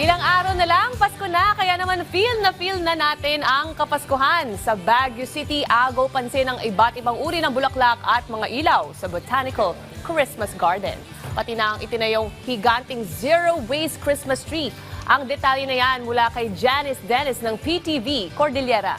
Ilang araw na lang, Pasko na, kaya naman feel na feel na natin ang Kapaskuhan. Sa Baguio City, agaw pansin ang iba't ibang uri ng bulaklak at mga ilaw sa Botanical Christmas Garden. Pati na ang itinayong higanting Zero Waste Christmas Tree. Ang detalye na yan mula kay Janice Dennis ng PTV Cordillera.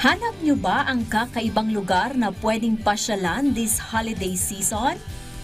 Hanap nyo ba ang kakaibang lugar na pwedeng pasyalan this holiday season?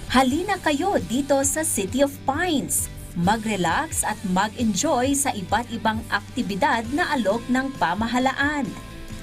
Halina kayo dito sa City of Pines. Mag-relax at mag-enjoy sa iba't ibang aktibidad na alok ng pamahalaan.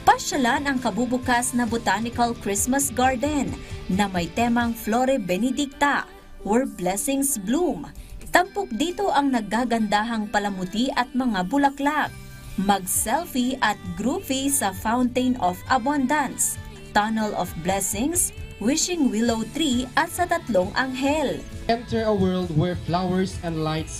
Pasyalan ang kabubukas na Botanical Christmas Garden na may temang Flore Benedicta, where blessings bloom. Tampok dito ang naggagandahang palamuti at mga bulaklak. Mag-selfie at groovy sa Fountain of Abundance, Tunnel of Blessings, Wishing Willow Tree at sa Tatlong Anghel. Enter a world where flowers and lights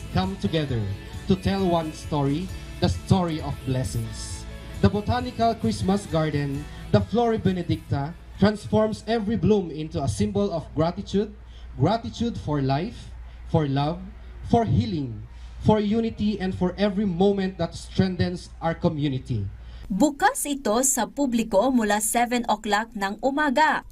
come together to tell one story, the story of blessings. The Botanical Christmas Garden, the Flora Benedicta, transforms every bloom into a symbol of gratitude, gratitude for life, for love, for healing, for unity, and for every moment that strengthens our community. Bukas ito sa publiko mula 7 o'clock ng umaga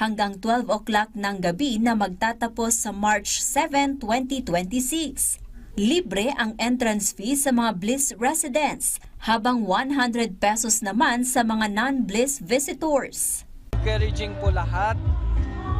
hanggang 12 o'clock ng gabi na magtatapos sa March 7, 2026. Libre ang entrance fee sa mga Bliss residents habang 100 pesos naman sa mga non-Bliss visitors. encouraging po lahat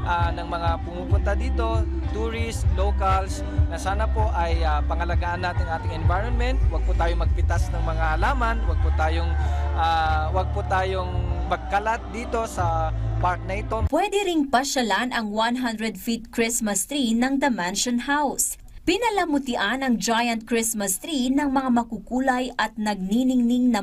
ah, ng mga pumupunta dito, tourists, locals, na sana po ay ah, pangalagaan natin ating environment. Huwag po tayong magpitas ng mga halaman, huwag po tayong ah, huwag po tayong magkalat dito sa park na ito. Pwede ring pasyalan ang 100 feet Christmas tree ng The Mansion House. Pinalamutian ang giant Christmas tree ng mga makukulay at nagniningning na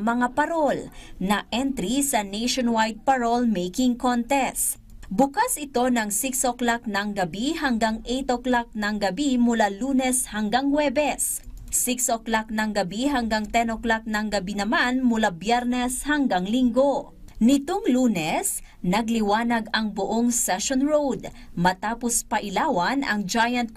mga parol na entry sa nationwide parol making contest. Bukas ito ng 6 o'clock ng gabi hanggang 8 o'clock ng gabi mula lunes hanggang Huwebes. 6 o'clock ng gabi hanggang 10 o'clock ng gabi naman mula biyernes hanggang linggo. Nitong lunes, nagliwanag ang buong Session Road matapos pailawan ang giant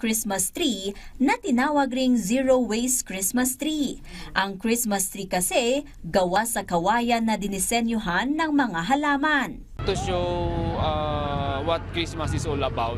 Christmas tree na tinawag ring Zero Waste Christmas Tree. Ang Christmas tree kasi gawa sa kawayan na dinisenyuhan ng mga halaman. to show uh, what Christmas is all about.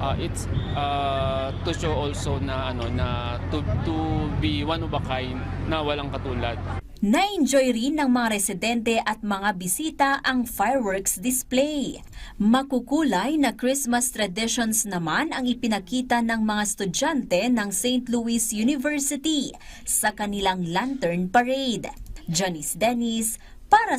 Uh, it's uh, to show also na ano na to to be one of a kind na walang katulad. Na-enjoy rin ng mga residente at mga bisita ang fireworks display. Makukulay na Christmas traditions naman ang ipinakita ng mga estudyante ng St. Louis University sa kanilang Lantern Parade. Janice Dennis para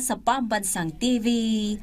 sa Pambansang TV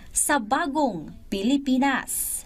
sa Bagong Pilipinas.